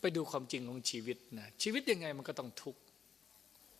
ไปดูความจริงของชีวิตนะชีวิตยังไงมันก็ต้องทุกข์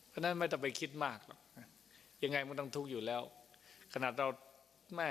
เพราะนั้นไม่ต้องไปคิดมากหรอกยังไงมันต้องทุกข์อยู่แล้ว ขนาดเราแม่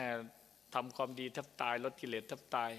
ทำความดีแทบตายลดกิเลสแทบตาย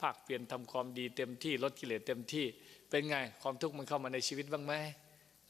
ภาคเปลี่ยนทำความดีเต็มที่ลดกิเลสเต็มที่ เป็นไงความทุกข์มันเข้ามาในชีวิตบ้างไหม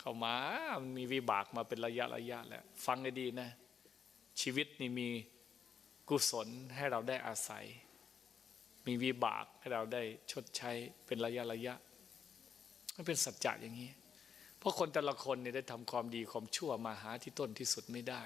เข้ามามันมีวิบากมาเป็นระยะระยะแล้วฟังให้ดีนะ ชีวิตนี่มีกุศลให้เราได้อาศัย มีวิบากให้เราได้ชดใช้เป็นระยะระยะ มันเป็นสัจจะอย่างนี้ เพราะคนแต่ละคนเนี่ยได้ทำความดีความชั่วมาหาที่ต้นที่สุดไม่ได้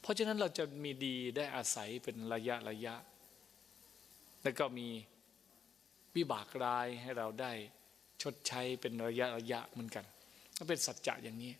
เพราะฉะนั้นเราจะมีดีได้อาศัยเป็นระยะระยะ แล้วก็มีวิบากรายให้เราได้ชดใช้เป็นระยะระยะเหมือนกันมันเป็นสัจจะอย่างนี้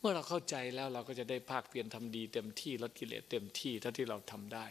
เมื่อเราเข้าใจแล้วเราก็จะได้ภาคเพียรทำดีเต็มที่ลดกิเลสเต็มที่เท่าที่เราทำได้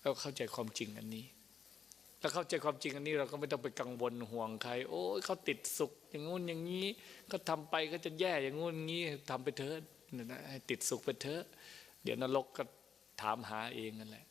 แล้วเข้าใจความจริงอันนี้ แล้วเข้าใจความจริงอันนี้เราก็ไม่ต้องไปกังวลห่วงใคร โอ้ยเขาติดสุข อย่างงู้นอย่างนี้เขาทำไปก็จะแย่อย่างงู้นอย่างนี้ทำไปเถอะนะให้ติดสุขไปเถอะเดี๋ยวนรกก็ถามหาเองนั่นแหละ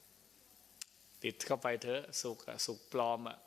ติดเข้าไปเถอะสุขอะสุขปลอมอะ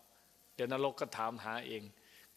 เดี๋ยวนรกก็ถามหาเอง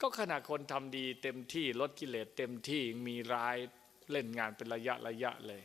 ก็ขณะคนทำดีเต็มที่ลดกิเลสเต็มที่มีรายเล่นงานเป็นระยะระยะเลย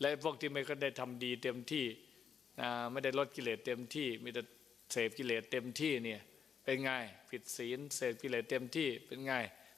และพวกที่ไม่ก็ได้ทำดีเต็มที่ไม่ได้ลดกิเลสเต็มที่มีแต่ เสพกิเลสเต็มที่เนี่ยเป็นไงผิดศีลเสพกิเลสเต็มที่เป็นไง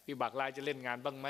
วิบากลายจะเล่นงานบ้างไหม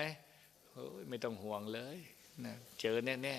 โอ้ยไม่ต้องห่วงเลยนะเจอแน่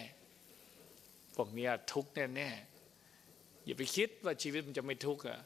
ๆพวกเนี้ยทุกแน่ๆอย่าไปคิดว่าชีวิตมันจะไม่ทุกข์อะ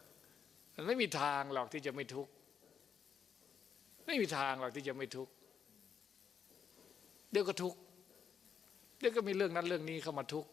มันไม่มีทางหรอกที่จะไม่ทุกข์ไม่มีทางหรอกที่จะไม่ทุกข์เดี๋ยวก็ทุกข์เดี๋ยวก็มีเรื่องนั้นเรื่องนี้เข้ามาทุกข์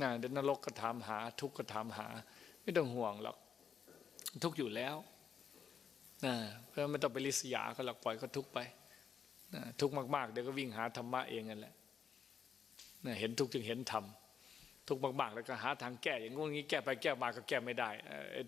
นะเดี๋ยวนรกก็ถามหา ทุกข์ก็ถามหา ไม่ต้องห่วงหรอก ทุกอยู่แล้วนะเพราะไม่ต้องไปริษยาเขาหรอกปล่อยเขาทุกไปนะทุกมากๆเดี๋ยวก็วิ่งหาธรรมะเองนั่นแหละนะเห็นทุกจึงเห็นธรรมทุกมากๆแล้วก็หาทางแก้ อย่างงี้แก้ไปแก้มาก็แก้ไม่ได้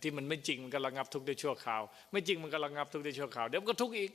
ที่มันไม่จริงมันก็ระงับทุกได้ชั่วคราว ไม่จริงมันก็ระงับทุกได้ชั่วคราวเดี๋ยวมันก็ทุกอีก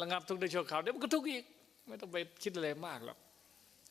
ระงับทุกได้ชั่วคราวเดี๋ยวมันก็ทุกอีก ไม่ต้องไปคิดอะไรมากหรอก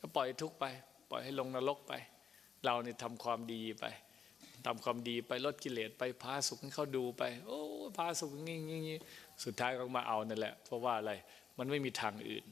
ก็ปล่อยทุกไป ปล่อยให้ลงนรกไป เราเนี่ยทำความดีไป ทำความดีไปลดกิเลสไปพาสุขให้เขาดูไป โอ้พาสุขงี้งี้สุดท้ายก็มาเอานั่นแหละ เพราะว่าอะไรมันไม่มีทางอื่น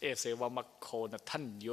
เอเสวมัคโคนะท่านโย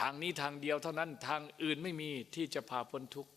ทางนี้ทางเดียวเท่านั้นทางอื่นไม่มีที่จะพาพ้นทุกข์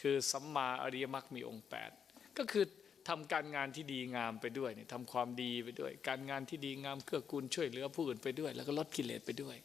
คือสัมมาอริยมรรคมีองค์8ก็คือทำการงานที่ดีงามไปด้วยเนี่ยทำความดีไปด้วย การงานที่ดีงามเกื้อกูลช่วยเหลือผู้อื่นไปด้วย แล้วก็ลดกิเลสไปด้วย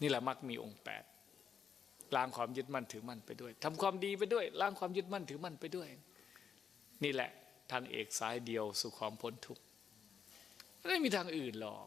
นี่แหละมรรคมีองค์8 ล้างความยึดมั่นถือมั่นไปด้วยทำความดีไปด้วยล้างความยึดมั่นถือมั่นไปด้วย นี่แหละทางเอกสายเดียวสู่ความพ้นทุกข์ไม่มีทางอื่นหรอก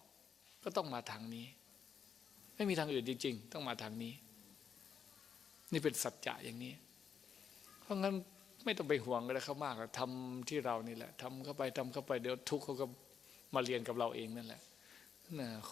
ก็ต้องมาทางนี้ ไม่มีทางอื่นจริง ๆ ต้องมาทางนี้ นี่เป็นสัจจะอย่างนี้ เพราะงั้นไม่ต้องไปห่วงอะไรเขามากหรอกทำที่เรานี่แหละทำเข้าไปทำเข้าไปเดี๋ยวทุกข์เขาก็มาเรียนกับเราเองนั่นแหละ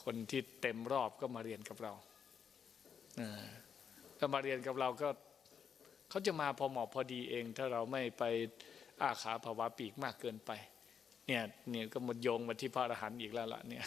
คนที่เต็มรอบก็มาเรียนกับเรา ถ้ามาเรียนกับเราก็เขาจะมาพอเหมาะพอดีเอง ถ้าเราไม่ไปอาขาภาวะปีกมากเกินไป เนี่ยเนี่ยก็หมดโยงมาที่พระอรหันต์อีกแล้วล่ะเนี่ย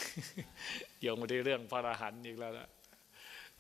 โยงมาที่เรื่องพระอรหันต์อีกแล้วล่ะ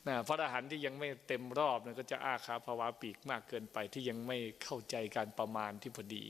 นะพระอรหันต์ที่ยังไม่เต็มรอบเนี่ยก็จะอาคาภาวะปีกมากเกินไป ที่ยังไม่เข้าใจการประมาณที่พอดี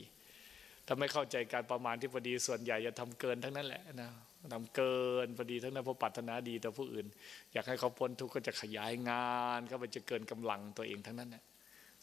ถ้าไม่เข้าใจการประมาณที่พอดีส่วนใหญ่จะทำเกินทั้งนั้นแหละนะ ทำเกินพอดีทั้งนั้นเพราะปรารถนาดีต่อผู้อื่น อยากให้เขาพ้นทุกข์ก็จะขยายงานเขาไปจะเกินกำลังตัวเองทั้งนั้นแหละ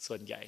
ส่วนใหญ่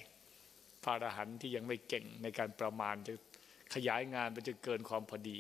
พระอรหันต์ที่ยังไม่เก่งในการประมาณจะขยายงานไปจะเกินความพอดี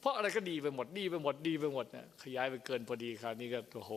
เพราะอะไรก็ดีไปหมดดีไปหมดดีไปหมดนะขยายไปเกินพอดีคราวนี้ก็โอ้โห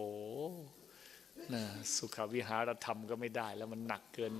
นะสุขวิหารธรรมก็ไม่ได้ แล้วมันหนักเกิน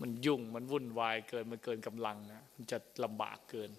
มันยุ่งมันวุ่นวายเกินมันเกินกำลังนะมันจะลำบากเกิน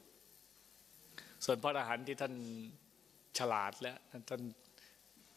ส่วนพระอรหันต์ที่ท่าน ฉลาดแล้วท่าน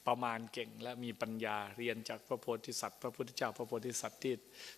ประมาณเก่งและมีปัญญาเรียนจากพระโพธิสัตว์ พระพุทธเจ้า พระโพธิสัตว์ที่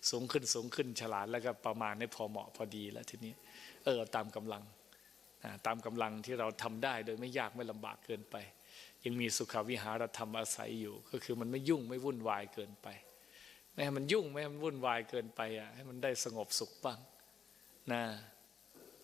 สูงขึ้นสูงขึ้นฉลาดแล้วก็ประมาณให้พอเหมาะพอดีแล้วทีนี้ เออตามกำลังตามกำลังที่เราทำได้โดยไม่ยากไม่ลำบากเกินไป ยังมีสุขวิหารธรรมอาศัยอยู่ ก็คือมันไม่ยุ่งไม่วุ่นวายเกินไปไม่ให้มันยุ่งไม่ให้มันวุ่นวายเกินไปอะให้มันได้สงบสุขบ้างนะ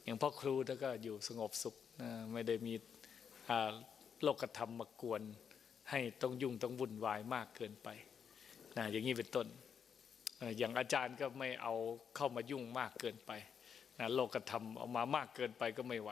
อย่างพ่อครูแล้วก็อยู่สงบสุขนะไม่ได้มี โลกธรรมมากวน ให้ต้องยุ่งต้องวุ่นวายมากเกินไปนะอย่างนี้เป็นต้น อย่างอาจารย์ก็ไม่เอาเข้ามายุ่งมากเกินไปนะโลกธรรมเอามามากเกินไปก็ไม่ไหว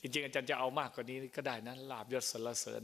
จริงๆ อาจารย์จะเอามากกว่านี้ก็ได้นะลาบยศสรรเสริญ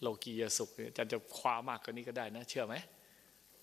โลกียสุขอาจารย์จะคว้ามากกว่านี้ก็ได้นะ เชื่อไหม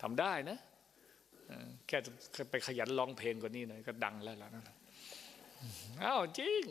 ทำได้นะแค่ไปขยันร้องเพลงกว่านี้หน่อยก็ดังแล้วล่ะนะอ้าวจริง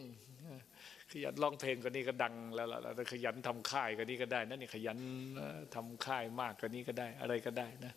ขยันร้องเพลงกว่านี้ก็ดังแล้วล่ะแล้วขยันทำค่ายกว่านี้ก็ได้นะนี่ขยันเอ่อทำค่ายมากกว่านี้ก็ได้ อะไรก็ได้นะ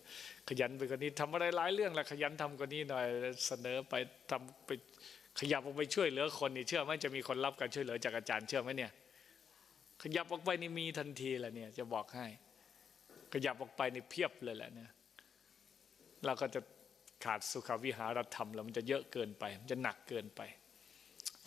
ขยันไปกว่านี้ทำอะไรหลายเรื่องแหละขยันทำกว่านี้หน่อย เสนอไปทำไปขยับออกไปช่วยเหลือคนนี่เชื่อไหมจะมีคนรับการช่วยเหลือจากอาจารย์เชื่อไหมเนี่ย ขยับออกไปนี่มีทันทีแหละเนี่ย จะบอกให้ ขยับออกไปนี่เพียบเลยแหละเนี่ยเราก็จะขาดสุขวิหารธรรมแล้วมันจะเยอะเกินไป มันจะหนักเกินไป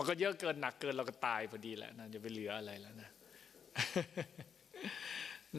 มันก็เยอะเกินหนักเกินเราก็ตายพอดีแหละนะจะไปเหลืออะไรแล้วนะ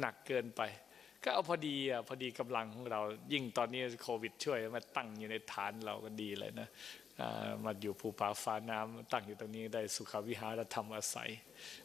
หนักเกินไป ก็เอาพอดีอะพอดีกำลังของเรา ยิ่งตอนนี้โควิด ช่วยมาตั้งอยู่ในฐานเราก็ดีเลยนะมาอยู่ภูผาฟ้าน้ำตั้งอยู่ตรงนี้ได้สุขวิหารธรรมอาศัย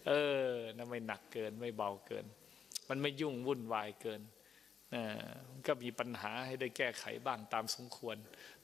เออนะไม่หนักเกินไม่เบาเกิน มันไม่ยุ่งวุ่นวายเกินนะก็มีปัญหาให้ได้แก้ไขบ้างตามสมควร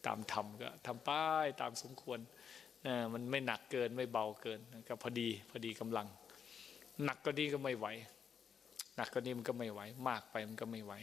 ตามธรรมก็ทำป้ายตามสมควร มันไม่หนักเกินไม่เบาเกินก็พอดีพอดีกำลัง หนักก็ดีก็ไม่ไหว หนักก็นี้มันก็ไม่ไหว มากไปมันก็ไม่ไหว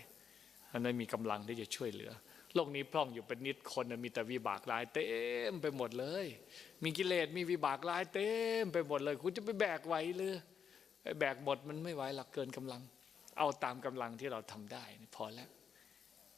มันไม่มีกำลังที่จะช่วยเหลือ โลกนี้พร่องอยู่เป็นนิดคนมีแต่วิบากร้ายเต็มไปหมดเลย มีกิเลสมีวิบากร้ายเต็มไปหมดเลย คุณจะไปแบกไหวเลยไอ้แบกหมดมันไม่ไหวหลักเกินกำลัง เอาตามกำลังที่เราทำได้พอแล้ว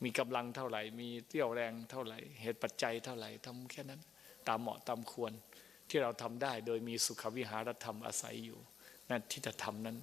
มีกำลังเท่าไหร่ มีเที่ยวแรงเท่าไหร่ เหตุปัจจัยเท่าไหร่ทำแค่นั้น ตามเหมาะตามควรที่เราทำได้โดยมีสุขวิหารธรรมอาศัยอยู่นั่นที่จะทำนั้น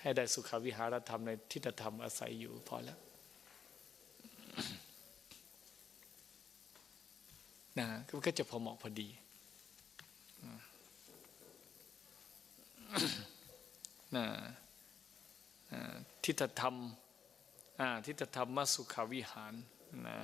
ให้ได้สุขวิหารธรรมในทิฏฐธรรมอาศัยอยู่พอแล้วนะก็จะพอเหมาะพอดีนะทิฏฐธรรมทิฏฐธรรมมสุขวิหารนะ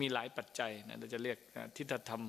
มีหลายปัจจัยนะเราจะเรียกทิฏฐธรรม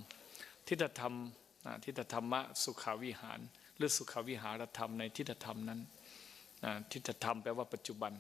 ทิฏฐธรรมทิฏฐธรรมะสุขาวิหาร หรือสุขาวิหารธรรมในทิฏฐธรรมนั้นทิฏฐธรรมแปลว่าปัจจุบัน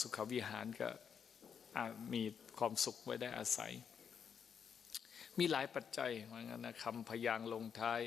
สุขาวิหารก็มีความสุขไว้ได้อาศัย มีหลายปัจจัยว่างั้นนะคำพยางค์ลงท้าย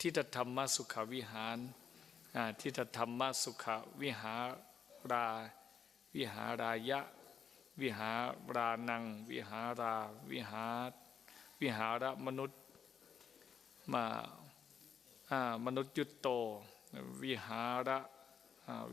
ทิฏฐธรรมะสุขาวิหารทิฏฐธรรมะสุขาวิหาราวิหารายะ วิหารานัง วิหารา วิหา วิหารมนุษย์มาามนุษย์ยุตโต วิหาระ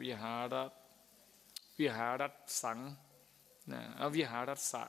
วิหาระวิหารัตสังวิหารัตสะ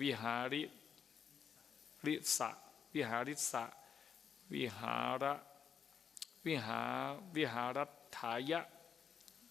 วิหาริริสะวิหาริสะวิหาระวิหาวิหารัตถายะ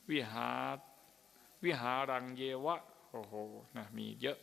วิหาวิหารังเยวะโอ้โหนะมีเยอะ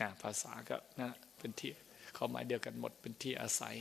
นะภาษาก็นะเป็นที่ ความหมายเดียวกันหมดเป็นที่อาศัย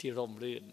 ที่ร่มรื่น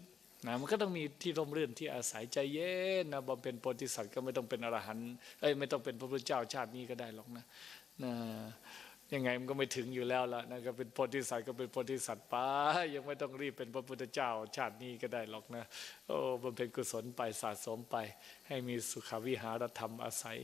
นะมันก็ต้องมีที่ร่มรื่นที่อาศัยใจเย็นนะบำเพ็ญโพธิสัตว์ก็ไม่ต้องเป็นอรหันต์เอ้ยไม่ต้องเป็นพระพุทธเจ้าชาตินี้ก็ได้หรอกนะนะยังไงมันก็ไม่ถึงอยู่แล้วล่ะนะก็เป็นโพธิสัตว์ก็เป็นโพธิสัตว์ไปยังไม่ต้องรีบเป็นพระพุทธเจ้า ชาตินี้ก็ได้หรอกนะโอ้บำเพ็ญกุศลไปสะสมไป ให้มีสุขวิหารธรรมอาศัย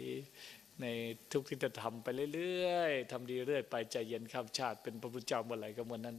ในทุกทิฏฐธรรมไปเรื่อยๆทำดีเรื่อยไปใจเย็นข้ามชาติ เป็นพระพุทธเจ้าเมื่อไหร่ก็เมื่อนั้น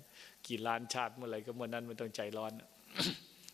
กี่ล้านชาติเมื่อไหร่ก็เมื่อนั้นไม่ต้องใจร้อน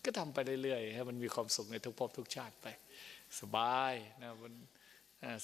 ก็ทำไปเรื่อยๆให้มันมีความสุขในทุกภพทุกชาติไป สบายนะมัน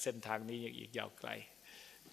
เส้นทางนี้ยังอีกยาวไกล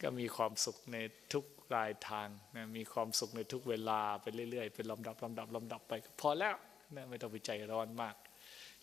ก็มีความสุขในทุกรายทางนะมีความสุขในทุกเวลาไปเรื่อยๆเป็นลำดับลำดับลำดับไปก็พอแล้วนะไม่ต้องไปใจร้อนมาก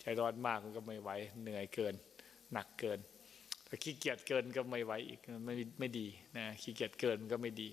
ใจร้อนมากมันก็ไม่ไหวเหนื่อยเกิน หนักเกิน ขี้เกียจเกินก็ไม่ไหวอีกไม่ไม่ดีนะขี้เกียจเกินมันก็ไม่ดี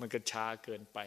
มันก็ช้าเกินไป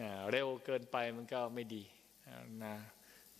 นะเร็วเกินไปมันก็ไม่ดีนะ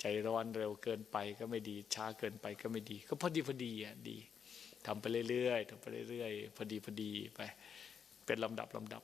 ใจร้อนเร็วเกินไปก็ไม่ดี ช้าเกินไปก็ไม่ดี ก็พอดีพอดีอะดีทำไปเรื่อยๆทำไปเรื่อยๆพอดีพอดีไป เป็นลำดับลำดับ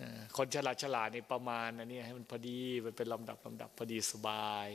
นะคนฉลาดฉลาดในประมาณอันนี้ให้มันพอดีไปเป็นลำดับลำดับ พอดีสบาย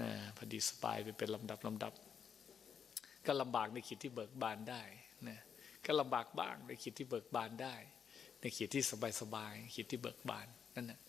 นะพอดีสบายไปเป็นลำดับลำดับ ก็ลำบากในขีดที่เบิกบานได้นะก็ลำบากบ้างในขีดที่เบิกบานได้ ในขีดที่สบายสบายขีดที่เบิกบานนั่นแหละ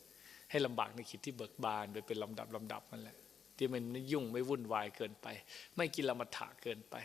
ให้ลำบากในขีดที่เบิกบานโดยเป็นลำดับลำดับนั่นแหละที่มันไม่ยุ่งไม่วุ่นวายเกินไป ไม่กินละมัฐะเกินไป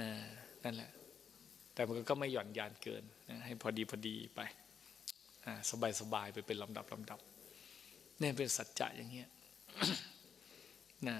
นะนั่นแหละ แต่มันก็ไม่หย่อนยานเกินนะให้พอดีพอดีไปสบายสบายไปเป็นลำดับลำดับเนี่ยเป็นสัจจะอย่างเงี้ยนะ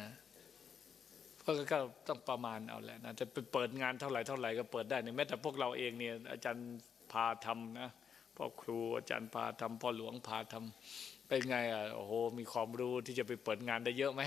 ก็ต้องประมาณเอาแหละนะจะไปเปิดงานเท่าไหร่เท่าไหร่ก็เปิดได้เนี่ยแม้แต่พวกเราเองเนี่ยอาจารย์พาทำนะพ่อครูอาจารย์พาทำพ่อหลวงพาทำเป็นไงอะโอ้โหมีความรู้ที่จะไปเปิดงานได้เยอะไหม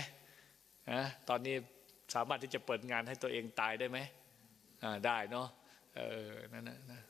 นะตอนนี้สามารถที่จะเปิดงานให้ตัวเองตายได้ไหมอ่าได้เนาะเออนั่นนะนะ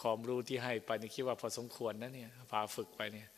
ความรู้ที่ให้ไปนี่คิดว่าพอสมควรนะเนี่ยพาฝึกไปเนี่ย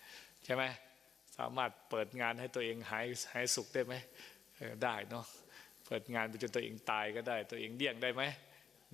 ใช่ไหมสามารถเปิดงานให้ตัวเองหายหายสุขได้ไหมเออได้เนาะ เปิดงานไปจนตัวเองตายก็ได้ ตัวเองเดี่ยงได้ไหม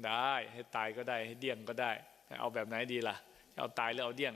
ได้ให้ตายก็ได้ให้เดี่ยงก็ได้ เอาแบบไหนดีล่ะเอาตายหรือเอาเดี่ยง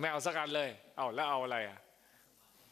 ไม่เอาสักอันเลย เอาแล้วเอาอะไรอะ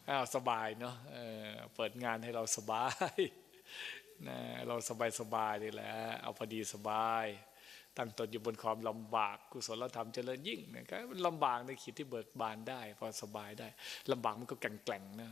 เอาสบายเนาะเออเปิดงานให้เราสบายนะเราสบายสบายนี่แหละเอาพอดีสบาย ตั้งตนอยู่บนความลำบากกุศลธรรมเจริญยิ่งนี่ยก็ลำบากในขีดที่เบิกบานได้ พอสบายได้ลำบากมันก็แกล่งๆนะ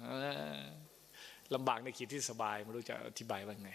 ลำบากในขีดที่สบายไม่รู้จะอธิบายว่าไง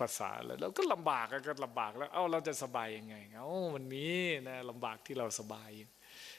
ภาษาแล้วเราก็ลำบากก็ลำบากแล้วเอ้าเราจะสบายยังไงเอ้ามันมีนะลำบากที่เราสบาย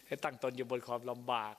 ให้ตั้งตนอยู่บนความลำบาก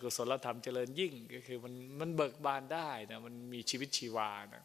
กุศลธรรมเจริญยิ่งก็คือมันมันเบิกบานได้นะมันมีชีวิตชีวานะ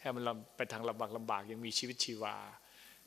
ให้มันลำไปทางลำบากลำบากยังมีชีวิตชีวา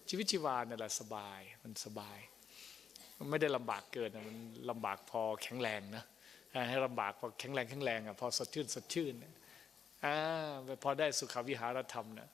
ชีวิตชีวาเนี่ยแหละสบายมันสบาย มันไม่ได้ลำบากเกินนะมันลำบากพอแข็งแรงนะ ให้ลำบากพอแข็งแรงแข็งแรงอะพอสดชื่นสดชื่นอ่าพอได้สุขวิหารธรรมนะ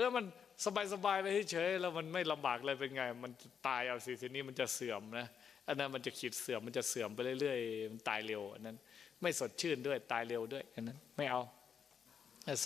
แล้วมันสบายสบายไปเฉยๆแล้วมันไม่ลำบากเลยเป็นไง มันตายเอาสิทีนี้มันจะเสื่อมนะอันนั้นมันจะขีดเสื่อมมันจะเสื่อมไปเรื่อยๆมันตายเร็วอันนั้น ไม่สดชื่นด้วยตายเร็วด้วยอันนั้น ไม่เอา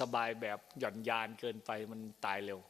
สบายแบบหย่อนยานเกินไปมันตายเร็ว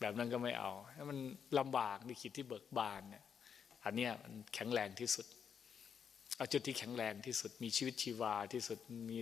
แบบนั้นก็ไม่เอาให้มันลำบากในขีดที่เบิกบานเนี่ยอันเนี้ยมันแข็งแรงที่สุด เอาจุดที่แข็งแรงที่สุดมีชีวิตชีวาที่สุดมี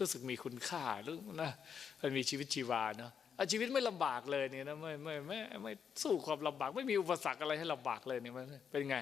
รู้สึกมีคุณค่าหรือนะมันมีชีวิตชีวาเนาะอาชีวิตไม่ลำบากเลยเนี่ยนะไม่ไม่ไม่ไม่สู้ความลำบาก ไม่มีอุปสรรคอะไรให้ลำบากเลยเนี่ยมันเป็นไง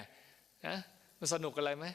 นะมันสนุกอะไรไหม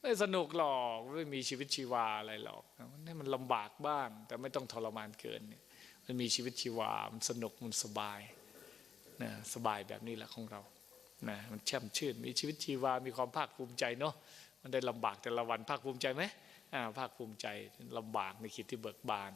ไม่สนุกหรอกไม่มีชีวิตชีวาอะไรหรอกมันให้มันลำบากบ้าง แต่ไม่ต้องทรมานเกินเนี่ยมันมีชีวิตชีวา มันสนุกมันสบายนะสบายแบบนี้แหละของเรานะมันแช่มชื่น มีชีวิตชีวา มีความภาคภูมิใจเนาะ มันได้ลำบากแต่ละวันภาคภูมิใจไหมอ่าภาคภูมิใจลำบากในขีดที่เบิกบาน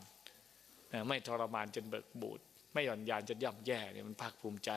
นะไม่ทรมานจนเบิกบูดไม่หย่อนยานจนย่ำแย่เนี่ยมันภาคภูมิใจ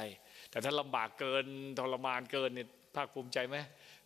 แต่ถ้าลำบากเกินทรมานเกินเนี่ยภาคภูมิใจไหม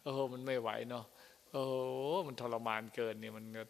โอ้โหมันไม่ไหวเนาะโอ้โหมันทรมานเกินเนี่ยมันก็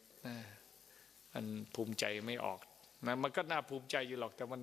มันภูมิใจไม่ออกนะมันก็น่าภูมิใจอยู่หรอกแต่มัน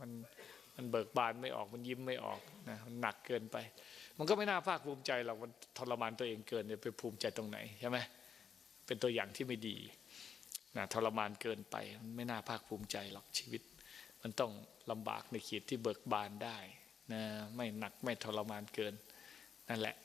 มัน มันเบิกบานไม่ออกมันยิ้มไม่ออกนะมันหนักเกินไป มันก็ไม่น่าภาคภูมิใจหรอกมันทรมานตัวเองเกินเนี่ยไปภูมิใจตรงไหนใช่ไหมเป็นตัวอย่างที่ไม่ดีนะทรมานเกินไปมันไม่น่าภาคภูมิใจหรอกชีวิต มันต้องลำบากในขีดที่เบิกบานได้นะไม่หนักไม่ทรมานเกิน นั่นแหละ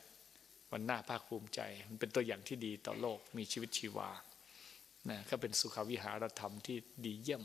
มันน่าภาคภูมิใจ มันเป็นตัวอย่างที่ดีต่อโลกมีชีวิตชีวานะก็เป็นสุขวิหารธรรมที่ดีเยี่ยม